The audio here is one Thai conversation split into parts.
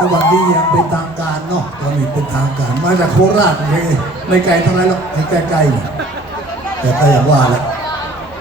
การเนาะตอนนี้เป็นทางการ มาจากโคราชเลยไม่ไกลเท่าไรหรอกใกล้ๆนี่แต่ก็อย่างว่าแหละ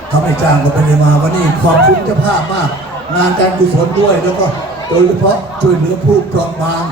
เขาไม่จ้างก็ไปเลยมาวันนี้ขอบคุณเจ้าภาพมาก งานการกุศลด้วยแล้วก็โดยเฉพาะช่วยเหลือผู้เปราะบาง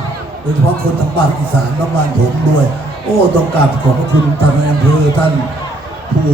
โดยเฉพาะคนทางภาคอีสานบ้านผมด้วย โอ้ต้องกราบขอบพระคุณท่านนายอำเภอท่านผู้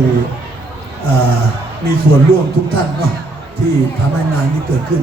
มีส่วนร่วมทุกท่านเนาะที่ทำให้งานนี้เกิดขึ้น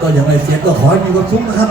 ก็อย่างไรเสียก็ขอให้มีความสุขนะครับ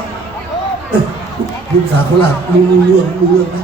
คุณสาโคราชรู้เรื่องรู้เรื่องไหม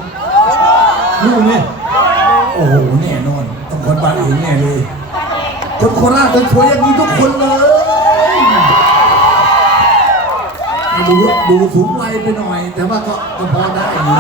รู้เนี่ยโอ้โหแน่นอนต้องคนบ้านเองแน่เลยคนโคราชเป็นสวยอย่างนี้ทุกคนเลยดูดูสูงวัยไปหน่อย แต่ว่าก็ก็พอได้อยู่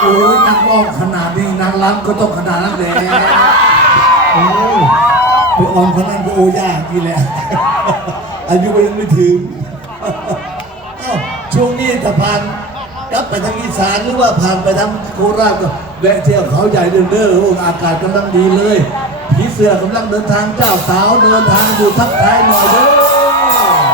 โอ้ยนักร้องขนาดนี้นางรำก็ต้องขนาดนั้นแหละโอ้ ไปออมคนนั้นก็โอยากนี่แหละ อายุยังไม่ถึงช่วงนี้ถ้าผ่านกลับไปทางอีสานหรือว่าผ่านไปทางโคราชก็แวะเที่ยวเขาใหญ่เดินเด้อโอ้อากาศกำลังดีเลยผีเสือกำลังเดินทางเจ้าสาวเดินทางอยู่ทักทายหน่อยเด้อ